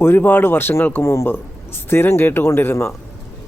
ഒരുപാട് വർഷങ്ങൾക്ക് മുമ്പ് സ്ഥിരം കേട്ടുകൊണ്ടിരുന്ന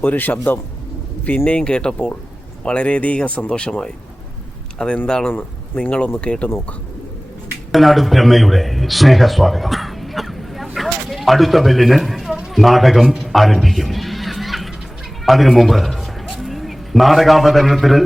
ഒരു ശബ്ദം പിന്നെയും കേട്ടപ്പോൾ വളരെയധികം സന്തോഷമായി. അതെന്താണെന്ന് നിങ്ങളൊന്ന് കേട്ടു നോക്ക്. നാട് ബ്രഹ്മയുടെ സ്നേഹസ്വാഗതം. അടുത്ത ബെല്ലിന് നാടകം ആരംഭിക്കും. അതിനു മുമ്പ് നാടകാവതരണത്തിന്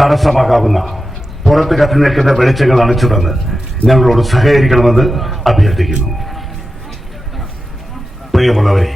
തടസ്സമാകാവുന്ന പുറത്ത് കത്തി നിൽക്കുന്ന വെളിച്ചങ്ങൾ അണച്ചുതന്ന് ഞങ്ങളോട് സഹകരിക്കണമെന്ന് അഭ്യർത്ഥിക്കുന്നു. പ്രിയമുള്ളവരെ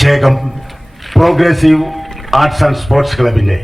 Chekam progressive arts and sports ക്ലബിന്റെ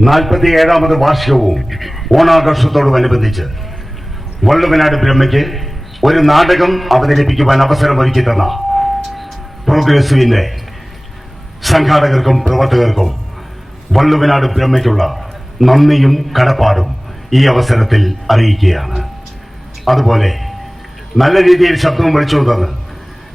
നാൽപ്പത്തി ഏഴാമത് വാർഷികവും ഓണാഘോഷത്തോടുമനുബന്ധിച്ച് വള്ളുവനാട് ബ്രഹ്മയ്ക്ക് ഒരു നാടകം അവതരിപ്പിക്കുവാൻ അവസരം ഒരുക്കി തന്ന പ്രോഗ്രസീവിന്റെ സംഘാടകർക്കും പ്രവർത്തകർക്കും വള്ളുവനാട് ബ്രഹ്മയ്ക്കുള്ള നന്ദിയും കടപ്പാടും ഈ അവസരത്തിൽ അറിയിക്കുകയാണ്. അതുപോലെ നല്ല രീതിയിൽ ശബ്ദവും വിളിച്ചു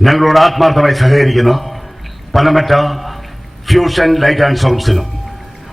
ഞങ്ങളോട് ആത്മാർത്ഥമായി സഹകരിക്കുന്ന. പനമറ്റ ഫ്യൂഷൻ ലൈറ്റ് ആൻഡ് സൗണ്ട്സിനും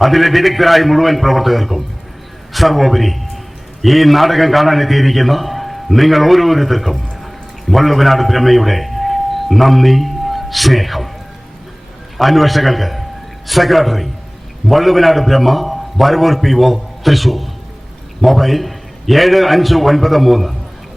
അതിലെ വിദഗ്ധരായ മുഴുവൻ പ്രവർത്തകർക്കും സർവോപരി ഈ നാടകം കാണാനെത്തിയിരിക്കുന്ന നിങ്ങൾ ഓരോരുത്തർക്കും വള്ളുവനാട് ബ്രഹ്മയുടെ നന്ദി സ്നേഹം. അന്വേഷകർക്ക് secretary Valluvanad Brahma Varavoor P O Thrissur. Mobile ഏഴ് അഞ്ച് ഒൻപത് മൂന്ന്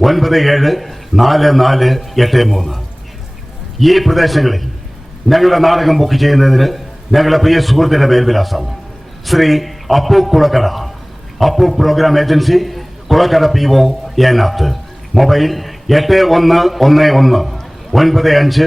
ഒൻപത് ഏഴ് നാല് നാല് എട്ട് മൂന്ന്. ഈ പ്രദേശങ്ങളിൽ ഞങ്ങളുടെ നാടകം ബുക്ക് ചെയ്യുന്നതിന് ഞങ്ങളുടെ പ്രിയ സുഹൃത്തിന്റെ മേൽവിലാസം Shri Appu Kulakkada. Appu programme agency Kulakkada P O Enath mobile എട്ട് ഒന്ന് ഒന്ന് ഒന്ന് ഒൻപത് അഞ്ച്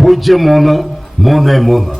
പൂജ്യം മൂന്ന് മൂന്ന് മൂന്ന്.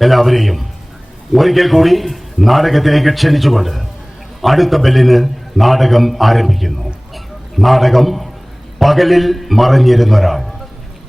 എല്ലാവരെയും ഒരിക്കൽ കൂടി നാടകത്തിലേക്ക് ക്ഷണിച്ചുകൊണ്ട് അടുത്ത ബെല്ലിന് നാടകം ആരംഭിക്കുന്നു. നാടകം പകലിൽ മറഞ്ഞിരുന്ന ഒരാൾ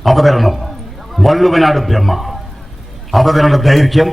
അവതരണം. വള്ളുവനാട് ബ്രഹ്മ. അവതരണ ദൈർഘ്യം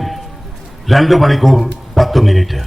രണ്ട് മണിക്കൂർ പത്ത് മിനിറ്റ്.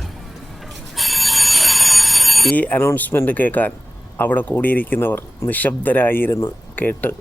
ഈ അനൗൺസ്മെന്റ് കേൾക്കാൻ അവിടെ കൂടിയിരിക്കുന്നവർ നിശബ്ദരായിരുന്ന് കേട്ട്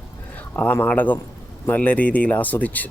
ആ നാടകം നല്ല രീതിയിൽ ആസ്വദിച്ച്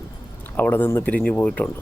അവിടെ നിന്ന് പിരിഞ്ഞു പോയിട്ടുണ്ട്.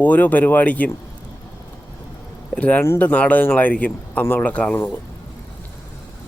ഓരോ പരിപാടിക്കും രണ്ട് നാടകങ്ങളായിരിക്കും അന്നവിടെ കാണുന്നത്.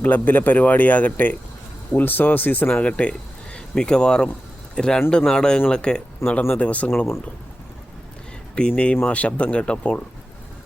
ക്ലബിലെ പരിപാടിയാകട്ടെ ഉത്സവ സീസണാകട്ടെ മിക്കവാറും രണ്ട് നാടകങ്ങളൊക്കെ നടന്ന ദിവസങ്ങളുമുണ്ട്. പിന്നെയും ആ ശബ്ദം കേട്ടപ്പോൾ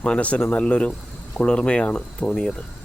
മനസ്സിന് നല്ലൊരു കുളിർമയാണ് തോന്നിയത്.